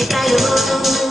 te caiu.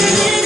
Yeah.